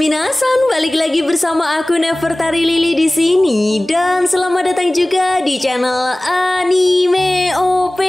minasan, balik lagi bersama aku Nefertari Lili di sini dan selamat datang juga di channel Anime OP.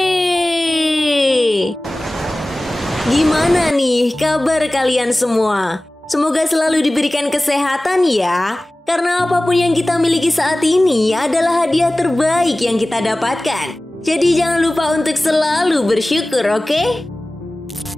Gimana nih kabar kalian semua? Semoga selalu diberikan kesehatan ya. Karena apa pun yang kita miliki saat ini adalah hadiah terbaik yang kita dapatkan. Jadi jangan lupa untuk selalu bersyukur, oke? Okay?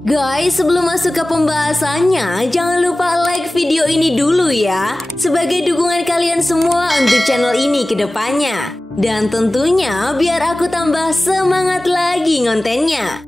Guys, sebelum masuk ke pembahasannya, jangan lupa like video ini dulu ya. Sebagai dukungan kalian semua untuk channel ini ke depannya. Dan tentunya biar aku tambah semangat lagi ngontennya.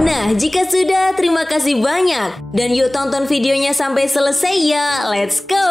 Nah, jika sudah, terima kasih banyak. Dan yuk tonton videonya sampai selesai ya. Let's go!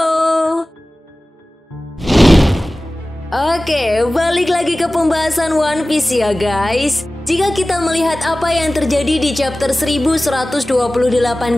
Oke, balik lagi ke pembahasan One Piece ya guys. Jika kita melihat apa yang terjadi di chapter 1128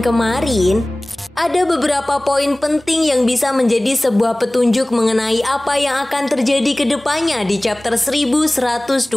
kemarin, ada beberapa poin penting yang bisa menjadi sebuah petunjuk mengenai apa yang akan terjadi ke depannya di chapter 1129.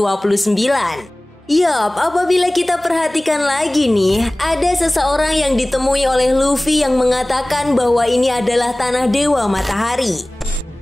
Yap, apabila kita perhatikan lagi nih, ada seseorang yang ditemui oleh Luffy yang mengatakan bahwa ini adalah tanah dewa matahari.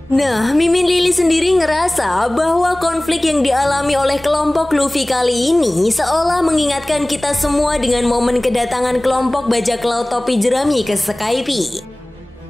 Nah, Mimin Lili sendiri ngerasa bahwa konflik yang dialami oleh kelompok Luffy kali ini seolah mengingatkan kita semua dengan momen kedatangan kelompok bajak laut topi jerami ke Skype.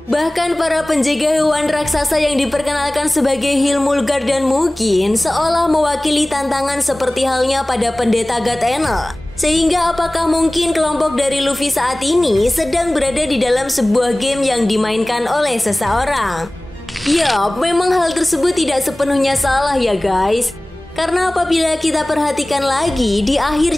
Bahkan para penjaga hewan raksasa yang diperkenalkan sebagai Hilmulgar dan Mugin seolah mewakili tantangan seperti halnya pada pendeta God Enel. Sehingga apakah mungkin kelompok dari Luffy saat ini sedang berada di dalam sebuah game yang dimainkan oleh seseorang? Ya, memang hal tersebut tidak sepenuhnya salah ya guys. Karena apabila kita perhatikan lagi di akhir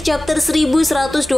chapter 1128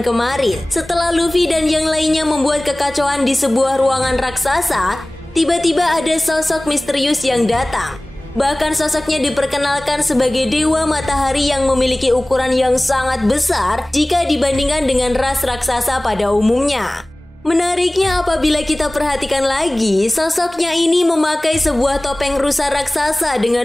kemarin, setelah Luffy dan yang lainnya membuat kekacauan di sebuah ruangan raksasa, tiba-tiba ada sosok misterius yang datang. Bahkan sosoknya diperkenalkan sebagai dewa matahari yang memiliki ukuran yang sangat besar jika dibandingkan dengan ras raksasa pada umumnya. Menariknya apabila kita perhatikan lagi, sosoknya ini memakai sebuah topeng rusa raksasa dengan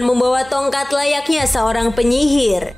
membawa tongkat layaknya seorang penyihir.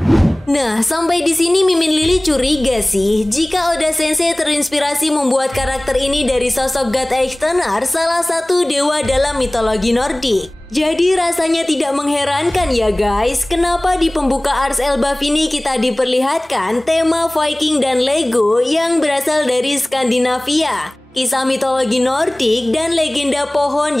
Nah, sampai di sini Mimin Lili curiga sih jika Oda Sensei terinspirasi membuat karakter ini dari sosok God Eichtenar, salah satu dewa dalam mitologi Nordik. Jadi rasanya tidak mengherankan ya guys, kenapa di pembuka Ars Elbaf ini kita diperlihatkan tema Viking dan Lego yang berasal dari Skandinavia. Kisah mitologi Nordik dan legenda pohon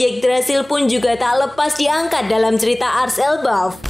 Yggdrasil pun juga tak lepas diangkat dalam cerita Ars Elbaf.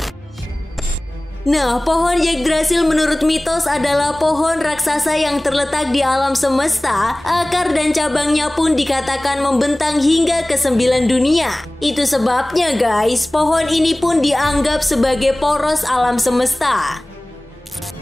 Nah, pohon Yggdrasil menurut mitos adalah pohon raksasa yang terletak di alam semesta. Akar dan cabangnya pun dikatakan membentang hingga ke sembilan dunia. Itu sebabnya guys, pohon ini pun dianggap sebagai poros alam semesta.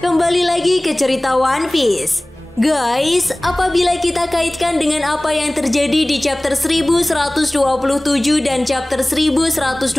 Kembali lagi ke cerita One Piece. Guys, apabila kita kaitkan dengan apa yang terjadi di chapter 1127 dan chapter 1128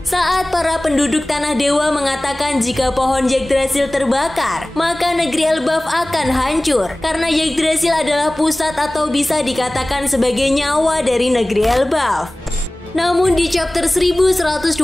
saat para penduduk Tanah Dewa mengatakan jika pohon Yggdrasil terbakar, maka negeri Elbaf akan hancur karena Yggdrasil adalah pusat atau bisa dikatakan sebagai nyawa dari negeri Elbaf. Namun di chapter 1128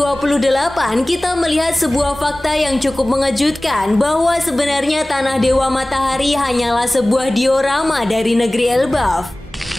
kita melihat sebuah fakta yang cukup mengejutkan bahwa sebenarnya tanah dewa matahari hanyalah sebuah diorama dari negeri Elbaf.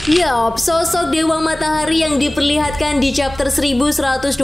Yup, sosok Dewa Matahari yang diperlihatkan di chapter 1128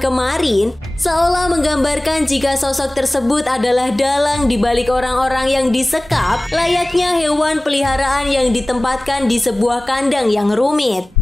kemarin seolah menggambarkan jika sosok tersebut adalah dalang di balik orang-orang yang disekap layaknya hewan peliharaan yang ditempatkan di sebuah kandang yang rumit.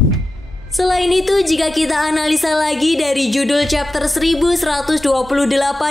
Selain itu, jika kita analisa lagi dari judul chapter 1128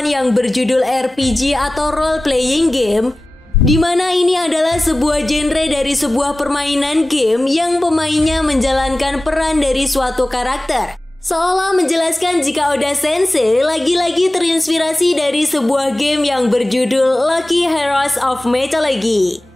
yang berjudul RPG atau role playing game, di mana ini adalah sebuah genre dari sebuah permainan game yang pemainnya menjalankan peran dari suatu karakter. Seolah menjelaskan jika Oda Sensei lagi-lagi terinspirasi dari sebuah game yang berjudul Lucky Heroes of Mythology.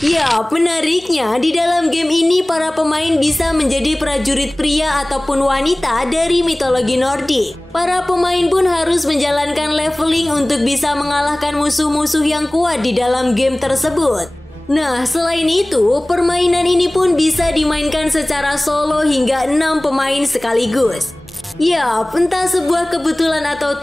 Ya, menariknya di dalam game ini para pemain bisa menjadi prajurit pria ataupun wanita dari mitologi Nordik. Para pemain pun harus menjalankan leveling untuk bisa mengalahkan musuh-musuh yang kuat di dalam game tersebut. Nah, selain itu, permainan ini pun bisa dimainkan secara solo hingga 6 pemain sekaligus. Ya, entah sebuah kebetulan atau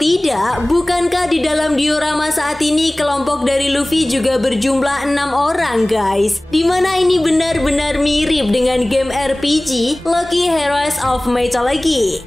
tidak, bukankah di dalam diorama saat ini kelompok dari Luffy juga berjumlah enam orang guys? Di mana ini benar-benar mirip dengan game RPG Loki Heroes of Mythology.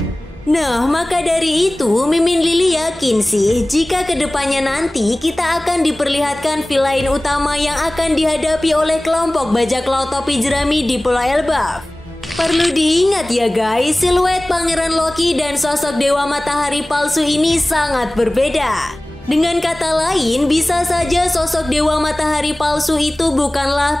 Nah, maka dari itu Mimin Lili yakin sih jika ke depannya nanti kita akan diperlihatkan villain utama yang akan dihadapi oleh kelompok bajak laut topi jerami di Pulau Elbaf. Perlu diingat ya guys, siluet Pangeran Loki dan sosok Dewa Matahari palsu ini sangat berbeda. Dengan kata lain, bisa saja sosok Dewa Matahari palsu itu bukanlah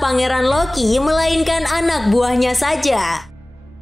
Pangeran Loki, melainkan anak buahnya saja.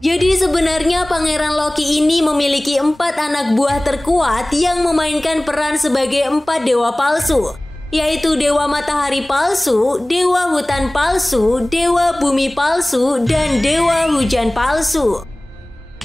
Jadi sebenarnya Pangeran Loki ini memiliki empat anak buah terkuat yang memainkan peran sebagai empat dewa palsu yaitu Dewa Matahari Palsu, Dewa Hutan Palsu, Dewa Bumi Palsu, dan Dewa Hujan Palsu.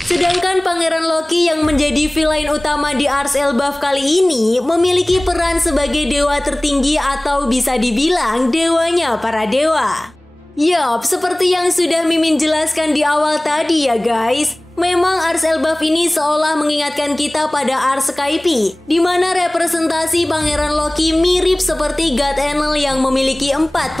Sedangkan Pangeran Loki yang menjadi villain utama di Ars Elbaf kali ini memiliki peran sebagai dewa tertinggi atau bisa dibilang dewanya para dewa. Yup, seperti yang sudah Mimin jelaskan di awal tadi ya guys, Memang Ars Elbaf ini seolah mengingatkan kita pada Ars Skype, di mana representasi Pangeran Loki mirip seperti God Enel yang memiliki empat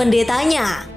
pendetanya.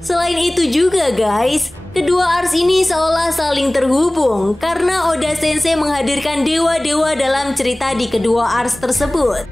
Selain itu juga guys, kedua Ars ini seolah saling terhubung karena Oda Sensei menghadirkan dewa-dewa dalam cerita di kedua Ars tersebut.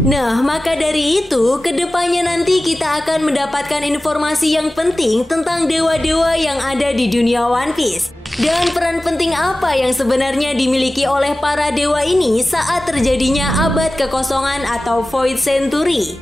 Nah, maka dari itu, ke depannya nanti kita akan mendapatkan informasi yang penting tentang dewa-dewa yang ada di dunia One Pice. Dan peran penting apa yang sebenarnya dimiliki oleh para dewa ini saat terjadinya abad kekosongan atau Void Century?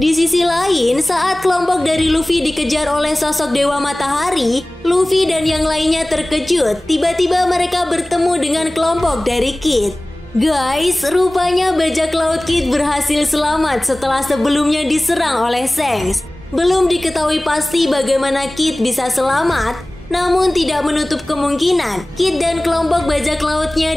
Di sisi lain, saat kelompok dari Luffy dikejar oleh sosok Dewa Matahari, Luffy dan yang lainnya terkejut. Tiba-tiba mereka bertemu dengan kelompok dari Kid. Guys, rupanya bajak laut Kid berhasil selamat setelah sebelumnya diserang oleh Shanks. Belum diketahui pasti bagaimana Kid bisa selamat, namun tidak menutup kemungkinan Kid dan kelompok bajak lautnya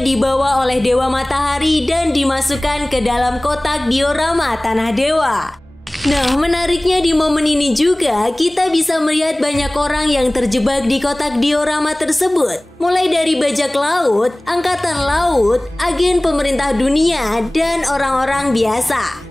dibawa oleh Dewa Matahari dan dimasukkan ke dalam kotak diorama Tanah Dewa. Nah, menariknya di momen ini juga kita bisa melihat banyak orang yang terjebak di kotak diorama tersebut. Mulai dari bajak laut, angkatan laut, agen pemerintah dunia, dan orang-orang biasa.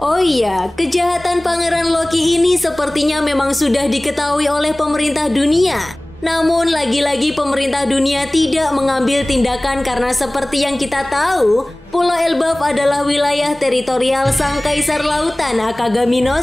Oh iya, kejahatan Pangeran Loki ini sepertinya memang sudah diketahui oleh pemerintah dunia. Namun lagi-lagi pemerintah dunia tidak mengambil tindakan karena seperti yang kita tahu, Pulau Elbaf adalah wilayah teritorial Sang Kaisar Lautan Akagami no.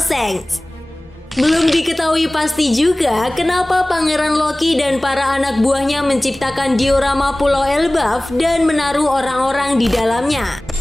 Belum diketahui pasti juga kenapa Pangeran Loki dan para anak buahnya menciptakan diorama Pulau Elbaf dan menaruh orang-orang di dalamnya.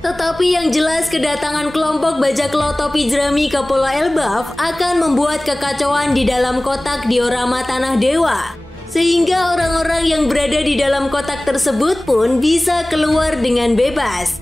Tetapi yang jelas kedatangan kelompok bajak laut topi jerami ke Pulau Elbaf akan membuat kekacauan di dalam kotak diorama Tanah Dewa. Sehingga orang-orang yang berada di dalam kotak tersebut pun bisa keluar dengan bebas.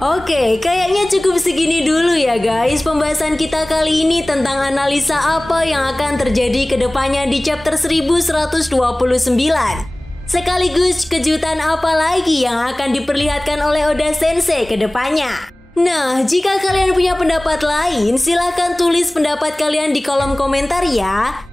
Oke, kayaknya cukup segini dulu ya guys pembahasan kita kali ini tentang analisa apa yang akan terjadi ke depannya di chapter 1129. Sekaligus kejutan apa lagi yang akan diperlihatkan oleh Oda Sensei ke depannya? Nah, jika kalian punya pendapat lain, silahkan tulis pendapat kalian di kolom komentar ya.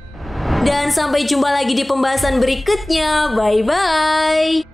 Dan sampai jumpa lagi di pembahasan berikutnya. Bye-bye.